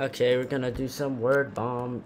Okay, we're gonna do some word bomb.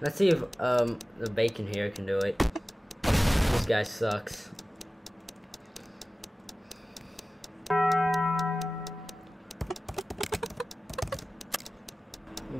Let's see if um the bacon here can do it. This guy sucks.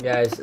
guys,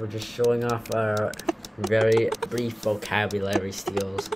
we're just showing off our very brief vocabulary skills.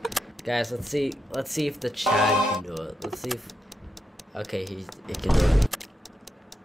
Guys, let's see let's see if the Chad can do it. Let's see if Okay, he's it can do it.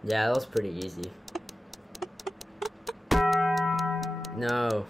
Yeah, that was pretty easy. No.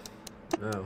No.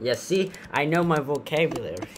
Yeah, see, I know my vocabulary.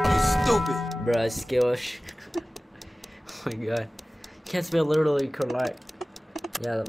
You stupid. Bruh, skillish. oh my god. Can't spell literally correct. Yeah.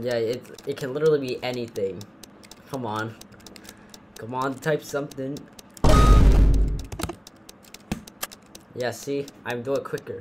Yeah, it it can literally be anything. Come on. Come on, type something. Yeah, see? I'm doing quicker.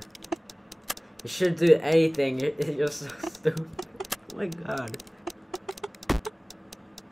You should do anything. You're, you're so stupid. Oh my god.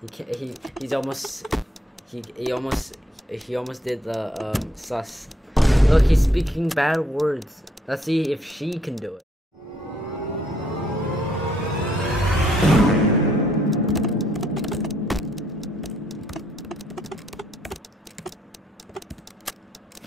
He can't, he he's almost he he almost he almost did the um sus. Look, he's speaking bad words. Let's see if she can do it.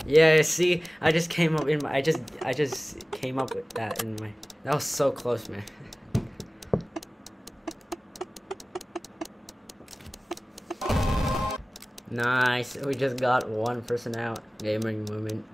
Yeah, see, I just came up in my, I just, I just came up with that in my, that was so close, man. nice, we just got one person out, gaming moment.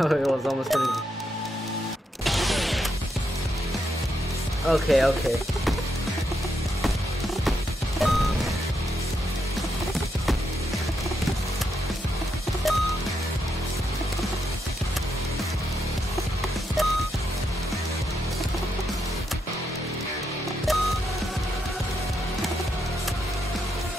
it was almost gonna. Okay, okay.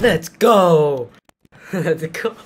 Let's go! Let's go!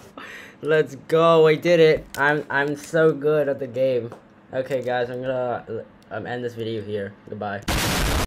Let's go! I did it! I'm I'm so good at the game. Okay, guys, I'm gonna um, end this video here. Goodbye.